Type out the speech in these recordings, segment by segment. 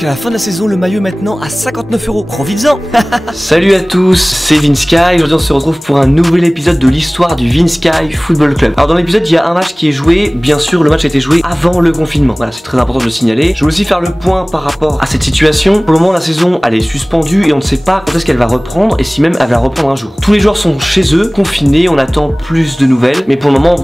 jusqu'à la fin de la saison, le maillot maintenant à 59 euros. Profites-en Salut à tous, c'est Vinsky. Aujourd'hui, on se retrouve pour un nouvel épisode de l'histoire du Vinsky Football Club. Alors, dans l'épisode, il y a un match qui est joué. Bien sûr, le match a été joué avant le confinement. Voilà, c'est très important de le signaler. Je veux aussi faire le point par rapport à cette situation. Pour le moment, la saison, elle est suspendue et on ne sait pas quand est-ce qu'elle va reprendre et si même elle va reprendre un jour. Tous les joueurs sont chez eux, confinés. On attend plus de nouvelles. Mais pour le moment,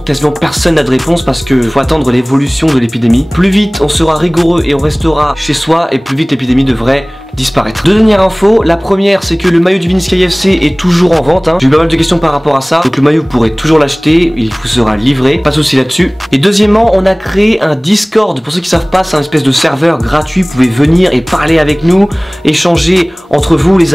quasiment personne n'a de réponse parce que faut attendre l'évolution de l'épidémie. Plus vite, on sera rigoureux et on restera chez soi et plus vite l'épidémie devrait disparaître. Deux dernières infos, la première c'est que le maillot du Vinsky FC est toujours en vente, hein. j'ai eu pas mal de questions par rapport à ça, donc le maillot vous pourrez toujours l'acheter, il vous sera livré, pas de souci là-dessus. Et deuxièmement, on a créé un Discord, pour ceux qui savent pas, c'est un espèce de serveur gratuit, vous pouvez venir et parler avec nous, échanger entre vous, les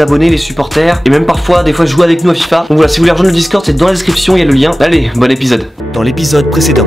abonnés, les supporters, et même parfois, des fois jouer avec nous à FIFA. Donc voilà, si vous voulez rejoindre le Discord, c'est dans la description, il y a le lien. Allez, bon épisode. Dans l'épisode précédent.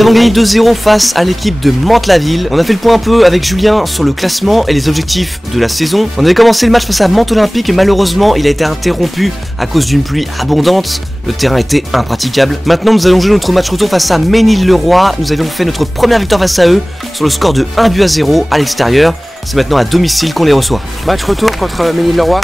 Nous avons gagné 2-0 face à l'équipe de Mantes-la-Ville. On a fait le point un peu avec Julien sur le classement et les objectifs de la saison. On avait commencé le match face à Mantes Olympique et malheureusement il a été interrompu à cause d'une pluie abondante. Le terrain était impraticable. Maintenant nous allons jouer notre match retour face à Ménil-le-Roi. Nous avions fait notre première victoire face à eux sur le score de 1 but à 0 à l'extérieur. C'est maintenant à domicile qu'on les reçoit. Match retour contre Ménil-le-Roi.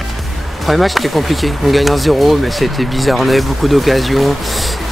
Premier match c'était compliqué, on gagne 1-0 mais c'était bizarre, on avait beaucoup d'occasions.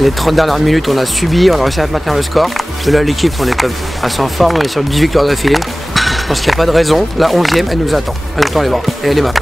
Les 30 dernières minutes on a subi, on a réussi à maintenir le score. De là l'équipe on est assez en forme, on est sur 10 victoires d'affilée. Je pense qu'il n'y a pas de raison. La 11ème elle nous attend. Elle nous attend les bras et elle est mal.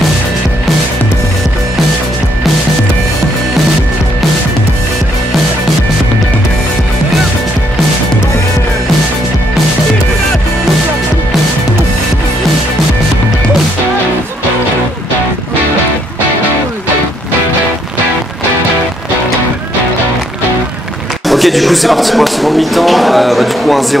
Ok, du coup, c'est parti pour la seconde mi-temps. Euh, bah, du coup, 1-0.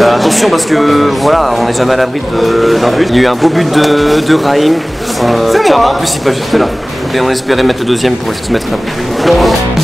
Euh, attention parce que voilà, on n'est jamais à l'abri d'un but. Il y a eu un beau but de, de Raïm. Euh, tiens, en plus, il pas juste là. Et on espérait mettre le deuxième pour essayer de se mettre là. Ouais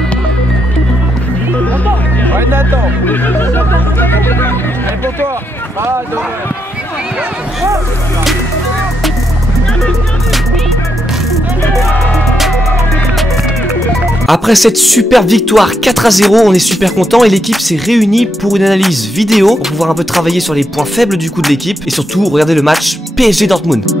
Après cette super victoire 4 à 0, on est super content et l'équipe s'est réunie pour une analyse vidéo pour pouvoir un peu travailler sur les points faibles du coup de l'équipe et surtout regarder le match PSG Dortmund.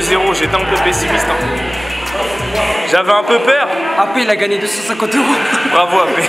J'étais un peu pessimiste. hein. J'avais un peu peur. AP il a gagné 250 euros Bravo AP.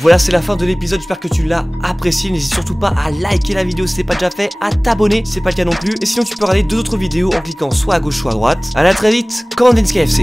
Voilà, c'est la fin de l'épisode. J'espère que tu l'as apprécié. N'hésite surtout pas à liker la vidéo si c'est pas déjà fait, à t'abonner si c'est pas le cas non plus. Et sinon, tu peux regarder deux autres vidéos en cliquant soit à gauche, soit à droite. Allez, à très vite. Commandez KFC.